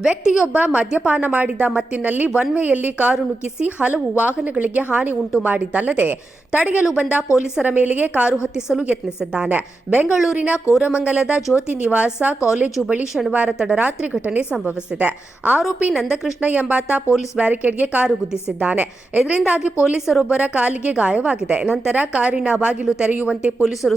ವ್ಯಕ್ತಿಯೊಬ್ಬ ಮದ್ಯಪಾನ ಮಾಡಿದ ಮತ್ತಿನಲ್ಲಿ ಒನ್ವೆಯಲ್ಲಿ ಕಾರು ನುಗ್ಗಿಸಿ ಹಲವು ವಾಹನಗಳಿಗೆ ಹಾನಿ ಉಂಟು ಮಾಡಿದ್ದಲ್ಲದೆ ತಡೆಯಲು ಬಂದ ಪೊಲೀಸರ ಮೇಲೆಯೇ ಕಾರು ಹತ್ತಿಸಲು ಯತ್ನಿಸಿದ್ದಾನೆ. ಬೆಂಗಳೂರಿನ ಕೋರಮಂಗಲದ ಜ್ಯೋತಿ ನಿವಾಸ ಕಾಲೇಜು ಬಳಿ ಶನಿವಾರ ತಡರಾತ್ರಿ ಘಟನೆ ಸಂಭವಿಸಿದೆ. ಆರೋಪಿ ನಂದಕೃಷ್ಣ ಎಂಬಾತ ಪೊಲೀಸ್ ಬ್ಯಾರಿಕೇಡ್ಗೆ ಕಾರು ಗುದ್ದಿಸಿದ್ದಾನೆ. ಇದರಿಂದಾಗಿ ಪೊಲೀಸರೊಬ್ಬರ ಕಾಲಿಗೆ ಗಾಯವಾಗಿದೆ. ನಂತರ ಕಾರಿನ ಬಾಗಿಲು ತೆರೆಯುವಂತೆ ಪೊಲೀಸರು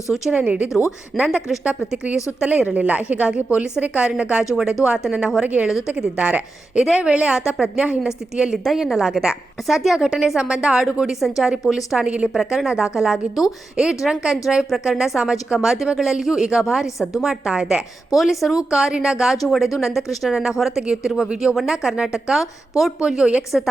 ಸೂಚನೆ ನೀಡಿದ್ರೂ ನಂದಕೃಷ್ಣ ಪ್ರತಿಕ್ರಿಯಿಸುತ್ತಲೇ ಇರಲಿಲ್ಲ. ಹೀಗಾಗಿ ಪೊಲೀಸರೇ ಕಾರಿನ ಗಾಜು ಒಡೆದು ಆತನನ್ನು ಹೊರಗೆ ಎಳೆದು ತೆಗೆದಿದ್ದಾರೆ. ಇದೇ ವೇಳೆ ಆತ ಪ್ರಜ್ಞಾಹೀನ ಸ್ಥಿತಿಯಲ್ಲಿದ್ದ ಎನ್ನಲಾಗಿದೆ. ಸದ್ಯ ಘಟನೆ ಸಂಬಂಧ ಆಡುಗೋಡಿ ಸಂಚಾರಿ ಪೊಲೀಸ್ ಠಾಣೆಯಲ್ಲಿ ಪ್ರಕರಣ ದಾಖಲಾಗಿದ್ದು, ಈ ಡ್ರಂಕ್ ಅಂಡ್ ಡ್ರೈವ್ ಪ್ರಕರಣ ಸಾಮಾಜಿಕ ಮಾಧ್ಯಮಗಳಲ್ಲಿಯೂ ಈಗ ಭಾರಿ ಸದ್ದು ಮಾಡ್ತಾ ಇದೆ. ಪೊಲೀಸರು ಕಾರಿನ ಗಾಜು ಒಡೆದು ನಂದಕೃಷ್ಣನನ್ನ ಹೊರತೆಗೆಯುತ್ತಿರುವ ವಿಡಿಯೋವನ್ನ ಕರ್ನಾಟಕ ಪೋರ್ಟ್ಫೋಲಿಯೋ ಎಕ್ಸ್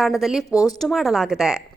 ತಾಣದಲ್ಲಿ ಪೋಸ್ಟ್ ಮಾಡಲಾಗಿದೆ.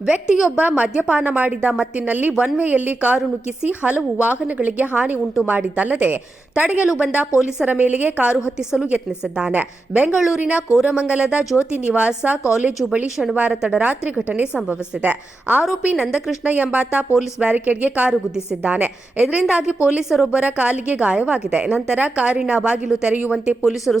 ವ್ಯಕ್ತಿಯೊಬ್ಬ ಮದ್ಯಪಾನ ಮಾಡಿದ ಮತ್ತಿನಲ್ಲಿ ಒನ್ವೆಯಲ್ಲಿ ಕಾರು ನುಗ್ಗಿಸಿ ಹಲವು ವಾಹನಗಳಿಗೆ ಹಾನಿ ಉಂಟು ಮಾಡಿದ್ದಲ್ಲದೆ ತಡೆಯಲು ಬಂದ ಪೊಲೀಸರ ಮೇಲೆಯೇ ಕಾರು ಹತ್ತಿಸಲು ಯತ್ನಿಸಿದ್ದಾನೆ. ಬೆಂಗಳೂರಿನ ಕೋರಮಂಗಲದ ಜ್ಯೋತಿ ನಿವಾಸ ಕಾಲೇಜು ಬಳಿ ಶನಿವಾರ ತಡರಾತ್ರಿ ಘಟನೆ ಸಂಭವಿಸಿದೆ. ಆರೋಪಿ ನಂದಕೃಷ್ಣ ಎಂಬಾತ ಪೊಲೀಸ್ ಬ್ಯಾರಿಕೇಡ್ಗೆ ಕಾರು ಗುದ್ದಿಸಿದ್ದಾನೆ. ಇದರಿಂದಾಗಿ ಪೊಲೀಸರೊಬ್ಬರ ಕಾಲಿಗೆ ಗಾಯವಾಗಿದೆ. ನಂತರ ಕಾರಿನ ಬಾಗಿಲು ತೆರೆಯುವಂತೆ ಪೊಲೀಸರು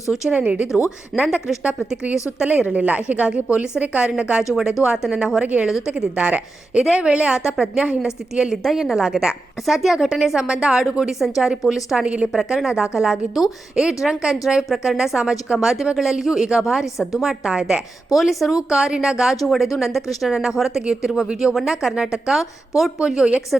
ಸೂಚನೆ ನೀಡಿದ್ರೂ ನಂದಕೃಷ್ಣ ಪ್ರತಿಕ್ರಿಯಿಸುತ್ತಲೇ ಇರಲಿಲ್ಲ. ಹೀಗಾಗಿ ಪೊಲೀಸರೇ ಕಾರಿನ ಗಾಜು ಒಡೆದು ಆತನನ್ನು ಹೊರಗೆ ಎಳೆದು ತೆಗೆದಿದ್ದಾರೆ. ಇದೇ ವೇಳೆ ಆತ ಪ್ರಜ್ಞಾಹೀನ ಸ್ಥಿತಿಯಲ್ಲಿದ್ದ ಎನ್ನಲಾಗಿದೆ. ಸದ್ಯ ಘಟನೆ ಸಂಬಂಧ ಆಡುಗೋಡಿ ಸಂಚಾರಿ ಪೊಲೀಸ್ ಠಾಣೆಯಲ್ಲಿ ಪ್ರಕರಣ ದಾಖಲಾಗಿದ್ದು, ಈ ಡ್ರಂಕ್ ಅಂಡ್ ಡ್ರೈವ್ ಪ್ರಕರಣ ಸಾಮಾಜಿಕ ಮಾಧ್ಯಮಗಳಲ್ಲಿಯೂ ಈಗ ಭಾರಿ ಸದ್ದು ಮಾಡ್ತಾ ಇದೆ. ಪೊಲೀಸರು ಕಾರಿನ ಗಾಜು ಒಡೆದು ನಂದಕೃಷ್ಣನನ್ನ ಹೊರತೆಗೆಯುತ್ತಿರುವ ವಿಡಿಯೋವನ್ನ ಕರ್ನಾಟಕ ಪೋರ್ಟ್ಫೋಲಿಯೋ ಎಕ್ಸ್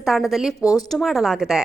ತಾಣದಲ್ಲಿ ಪೋಸ್ಟ್ ಮಾಡಲಾಗಿದೆ.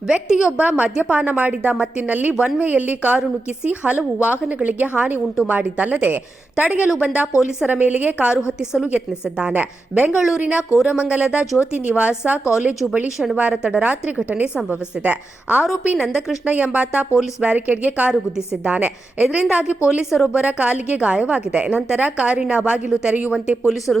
ವ್ಯಕ್ತಿಯೊಬ್ಬ ಮದ್ಯಪಾನ ಮಾಡಿದ ಮತ್ತಿನಲ್ಲಿ ಒನ್ವೆಯಲ್ಲಿ ಕಾರು ನುಗ್ಗಿಸಿ ಹಲವು ವಾಹನಗಳಿಗೆ ಹಾನಿ ಉಂಟು ಮಾಡಿದ್ದಲ್ಲದೆ ತಡೆಯಲು ಬಂದ ಪೊಲೀಸರ ಮೇಲೆಯೇ ಕಾರು ಹತ್ತಿಸಲು ಯತ್ನಿಸಿದ್ದಾನೆ. ಬೆಂಗಳೂರಿನ ಕೋರಮಂಗಲದ ಜ್ಯೋತಿ ನಿವಾಸ ಕಾಲೇಜು ಬಳಿ ಶನಿವಾರ ತಡರಾತ್ರಿ ಘಟನೆ ಸಂಭವಿಸಿದೆ. ಆರೋಪಿ ನಂದಕೃಷ್ಣ ಎಂಬಾತ ಪೊಲೀಸ್ ಬ್ಯಾರಿಕೇಡ್ಗೆ ಕಾರು ಗುದ್ದಿಸಿದ್ದಾನೆ. ಇದರಿಂದಾಗಿ ಪೊಲೀಸರೊಬ್ಬರ ಕಾಲಿಗೆ ಗಾಯವಾಗಿದೆ. ನಂತರ ಕಾರಿನ ಬಾಗಿಲು ತೆರೆಯುವಂತೆ ಪೊಲೀಸರು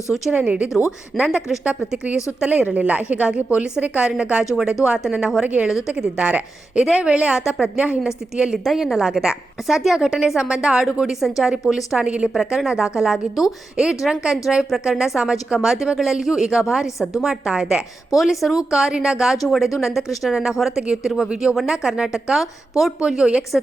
ಸೂಚನೆ ನೀಡಿದ್ರೂ ನಂದಕೃಷ್ಣ ಪ್ರತಿಕ್ರಿಯಿಸುತ್ತಲೇ ಇರಲಿಲ್ಲ. ಹೀಗಾಗಿ ಪೊಲೀಸರೇ ಕಾರಿನ ಗಾಜು ಒಡೆದು ಆತನನ್ನು ಹೊರಗೆ ಎಳೆದು ತೆಗೆದಿದ್ದಾರೆ. ಇದೇ ವೇಳೆ ಆತ ಪ್ರಜ್ಞಾಹೀನ ಸ್ಥಿತಿಯಲ್ಲಿದ್ದ ಎನ್ನಲಾಗಿದೆ. ಸದ್ಯ ಘಟನೆ ಸಂಬಂಧ ಆಡುಗೋಡಿ ಸಂಚಾರಿ ಪೊಲೀಸ್ ಠಾಣೆಯಲ್ಲಿ ಪ್ರಕರಣ ದಾಖಲಾಗಿದ್ದು, ಈ ಡ್ರಂಕ್ ಅಂಡ್ ಡ್ರೈವ್ ಪ್ರಕರಣ ಸಾಮಾಜಿಕ ಮಾಧ್ಯಮಗಳಲ್ಲಿಯೂ ಈಗ ಭಾರಿ ಸದ್ದು ಮಾಡ್ತಾ ಇದೆ. ಪೊಲೀಸರು ಕಾರಿನ ಗಾಜು ಒಡೆದು ನಂದಕೃಷ್ಣನನ್ನ ಹೊರತೆಗೆಯುತ್ತಿರುವ ವಿಡಿಯೋವನ್ನ ಕರ್ನಾಟಕ ಪೋರ್ಟ್ಫೋಲಿಯೋ ಎಕ್ಸ್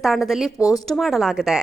ತಾಣದಲ್ಲಿ ಪೋಸ್ಟ್ ಮಾಡಲಾಗಿದೆ.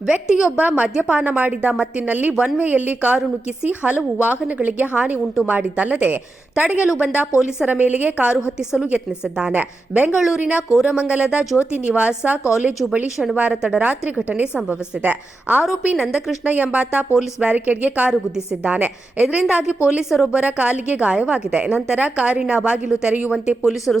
ವ್ಯಕ್ತಿಯೊಬ್ಬ ಮದ್ಯಪಾನ ಮಾಡಿದ ಮತ್ತಿನಲ್ಲಿ ಒನ್ ವೇಯಲ್ಲಿ ಕಾರು ನುಗ್ಗಿಸಿ ಹಲವು ವಾಹನಗಳಿಗೆ ಹಾನಿ ಉಂಟು ಮಾಡಿದ್ದಲ್ಲದೆ ತಡೆಯಲು ಬಂದ ಪೊಲೀಸರ ಮೇಲೆಯೇ ಕಾರು ಹತ್ತಿಸಲು ಯತ್ನಿಸಿದ್ದಾನೆ. ಬೆಂಗಳೂರಿನ ಕೋರಮಂಗಲದ ಜ್ಯೋತಿ ನಿವಾಸ ಕಾಲೇಜು ಬಳಿ ಶನಿವಾರ ತಡರಾತ್ರಿ ಘಟನೆ ಸಂಭವಿಸಿದೆ. ಆರೋಪಿ ನಂದಕೃಷ್ಣ ಎಂಬಾತ ಪೊಲೀಸ್ ಬ್ಯಾರಿಕೇಡ್ಗೆ ಕಾರು ಗುದ್ದಿಸಿದ್ದಾನೆ. ಇದರಿಂದಾಗಿ ಪೊಲೀಸರೊಬ್ಬರ ಕಾಲಿಗೆ ಗಾಯವಾಗಿದೆ. ನಂತರ ಕಾರಿನ ಬಾಗಿಲು ತೆರೆಯುವಂತೆ ಪೊಲೀಸರು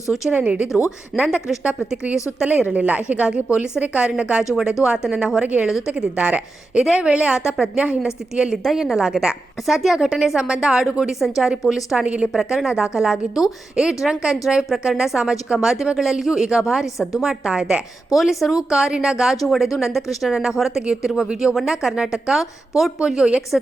ಸೂಚನೆ ನೀಡಿದ್ರೂ ನಂದಕೃಷ್ಣ ಪ್ರತಿಕ್ರಿಯಿಸುತ್ತಲೇ ಇರಲಿಲ್ಲ. ಹೀಗಾಗಿ ಪೊಲೀಸರೇ ಕಾರಿನ ಗಾಜು ಒಡೆದು ಆತನನ್ನು ಹೊರಗೆ ಎಳೆದು ತೆಗೆದಿದ್ದಾರೆ. ಇದೇ ವೇಳೆ ಆತ ಪ್ರಜ್ಞಾಹೀನ ಸ್ಥಿತಿಯಲ್ಲಿದ್ದ ಎನ್ನಲಾಗಿದೆ. ಸದ್ಯ ಘಟನೆ ಸಂಬಂಧ ಆಡುಗೋಡಿ ಸಂಚಾರಿ ಪೊಲೀಸ್ ಠಾಣೆಯಲ್ಲಿ ಪ್ರಕರಣ ದಾಖಲಾಗಿದ್ದು, ಈ ಡ್ರಂಕ್ ಅಂಡ್ ಡ್ರೈವ್ ಪ್ರಕರಣ ಸಾಮಾಜಿಕ ಮಾಧ್ಯಮಗಳಲ್ಲಿಯೂ ಈಗ ಭಾರಿ ಸದ್ದು ಮಾಡ್ತಾ ಇದೆ. ಪೊಲೀಸರು ಕಾರಿನ ಗಾಜು ಒಡೆದು ನಂದಕೃಷ್ಣನನ್ನ ಹೊರತೆಗೆಯುತ್ತಿರುವ ವಿಡಿಯೋವನ್ನ ಕರ್ನಾಟಕ ಪೋರ್ಟ್ಫೋಲಿಯೋ ಎಕ್ಸ್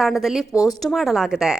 ತಾಣದಲ್ಲಿ ಪೋಸ್ಟ್ ಮಾಡಲಾಗಿದೆ.